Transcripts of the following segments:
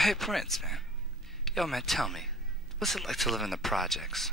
Hey, Prince, man. Yo, man, tell me, what's it like to live in the projects?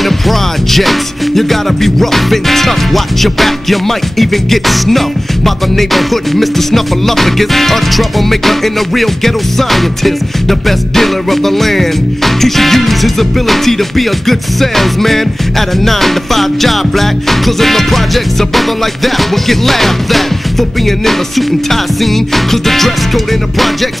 Projects, you gotta be rough and tough. Watch your back, you might even get snuffed by the neighborhood Mr. Snuffleupagus, a troublemaker and a real ghetto scientist, the best dealer of the land. He should use his ability to be a good salesman at a nine to five job, black. Cause in the projects, a brother like that will get laughed at for being in a suit and tie scene. Cause the dress code in the projects,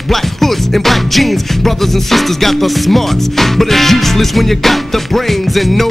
black hoods and black jeans. Brothers and sisters got the smarts, but it's useless when you got the brains and no.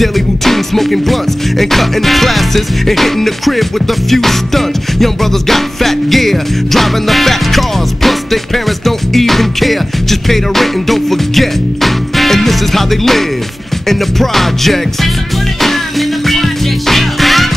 Daily routine, smoking blunts and cutting classes and hitting the crib with a few stunts. Young brothers got fat gear, driving the fat cars. Plus, their parents don't even care. Just pay the rent and don't forget. And this is how they live in the projects.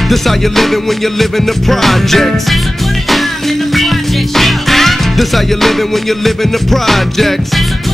This how you're living when you live in the projects. This how you're living when you live in the projects.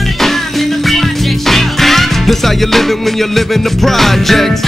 This how you living when you live in the projects.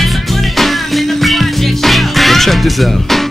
Well, check this out.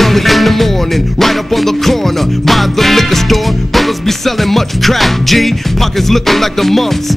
Early in the morning, right up on the corner by the liquor store. Brothers be selling much crack, G. Pockets looking like the mumps.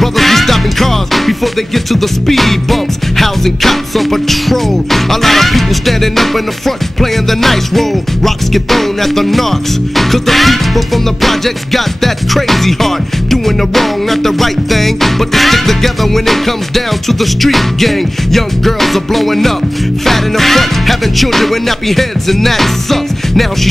Brothers be stopping cars before they get to the speed bumps. Housing cops on patrol. A lot of people standing up in the front playing the nice role. Rocks get thrown at the narcs. Cause the people from the projects got that crazy heart. Doing the wrong, not the right thing. But they stick together when it comes down to the street gang. Young girls are blowing up. Fat in the front, having children with nappy heads, and that sucks. Now she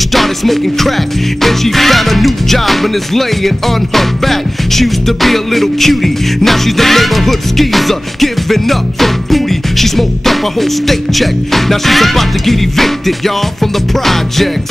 started smoking crack. And she found a new job and is laying on her back. She used to be a little cutie. Now she's the neighborhood skeezer. Giving up for booty. She smoked up a whole steak check. Now she's about to get evicted, y'all, from the projects.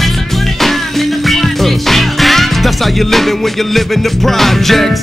Uh, that's how you're living when you live in the projects.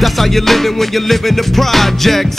That's how you're living when you live in the projects.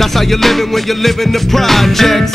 That's how you're living when you live in the projects.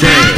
Damn.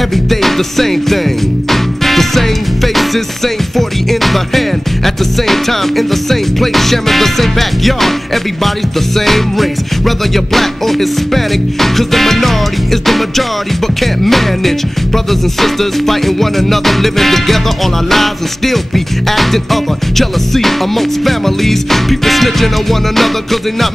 Every day's the same thing. The same faces, same 40 in the hand. At the same time, in the same place, sharing the same backyard. Everybody's the same race, whether you're black or Hispanic. Cause the minority is the majority, but can't manage. Brothers and sisters fighting one another, living together all our lives and still be acting other. Jealousy amongst families. People snitching on one another cause they're not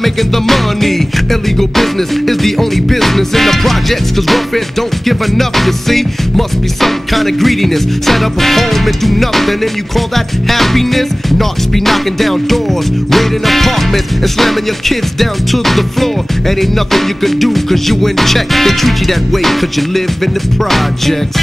making the money. Illegal business is the only business in the projects cause welfare don't give enough, you see. Must be some kind of greediness. Set up a home and do nothing, and you call that happiness? Knocks be knocking down doors, raiding apartments, and slamming your kids down to the floor. And ain't nothing you can do cause you in check. They treat you that way cause you live in the projects.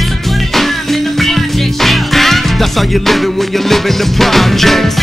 That's how you're living when you live in the projects.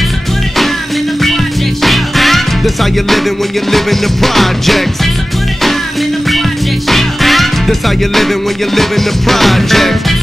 That's how you're living when you live in the projects. That's how you're living when you live in the projects.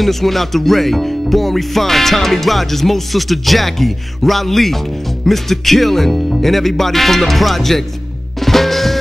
Send this one out to Ray, Born Refined, Tommy Rogers, Mo Sister Jackie, Raleigh, Mr. Killin, and everybody from the project.